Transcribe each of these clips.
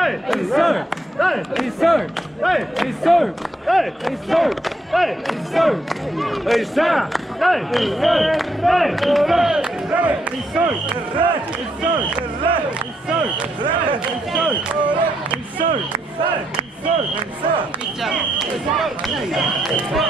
Hey! Hey! Isso! Hey! Hey! Isso! Hey! Hey! Sa! Hey! Hey! sir. Hey! Isso! Isso! Hey! sir. Hey! Hop! Hey! sir. Hey! Isso! Hey! Isso! Hey! Sa! Hey! sir. Hey! sir. Hey! Hey! Sa!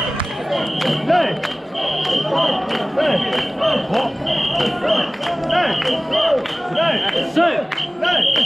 Hey! Hey! Hey!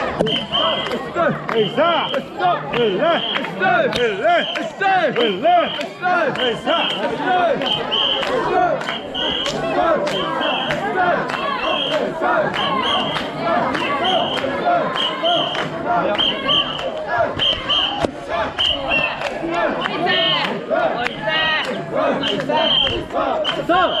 Sa!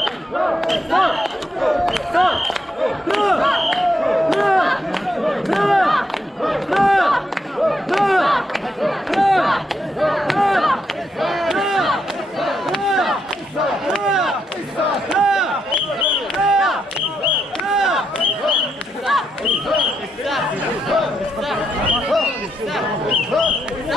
Hey!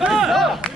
Hey!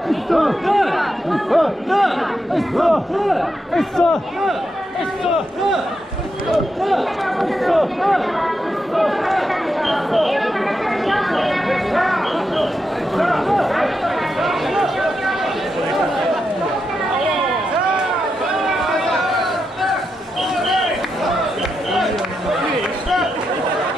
Hey! Sa!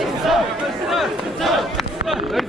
Stop! Stop!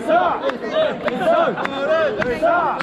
Stop! Hey! Sa!